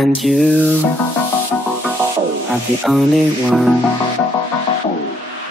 And you are the only one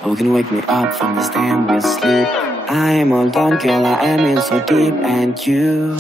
who can wake me up from this damn weird sleep. I am all done, girl, I am in so deep, and you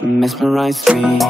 mesmerize me.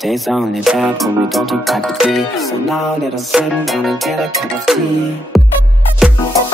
Days only bad when we don't talk privately. So now let us settle down and get a cup of tea.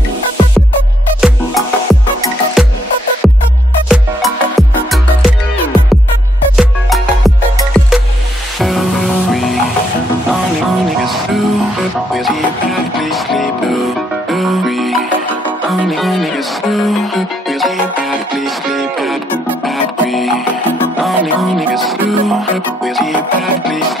Please.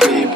sleep.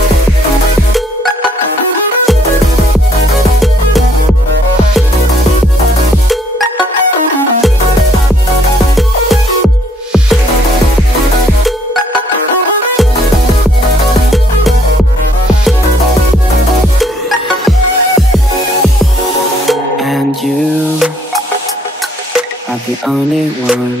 The only one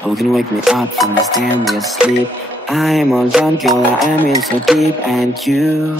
who can wake me up from this damn weird sleep. I am all done, girl, I am in so deep, and you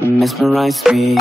mesmerize me.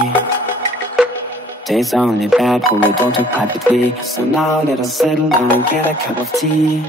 Days only bad when we don't talk privately. So now let us settle down and get a cup of tea.